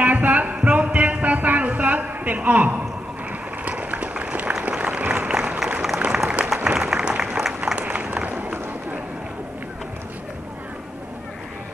តាសិស្សព្រមទាំងសិស្សានុសិស្សទាំងអស់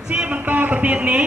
ជាបន្តទៅទៀតនេះ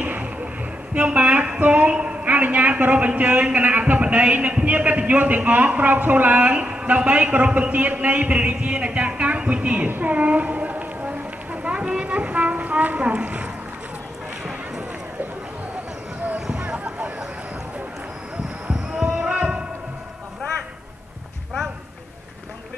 ខ្ញុំបាទសូមអនុញ្ញាតគោរពអញ្ជើញគណៈអធិបតីនិងភ្ញៀវកិត្តិយសទាំងអស់ក្រោកឈរឡើងដើម្បីគោរពទង់ជាតិនៃព្រះរាជាណាចក្រកម្ពុជាចា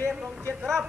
ទេក្នុងជាតិក្រប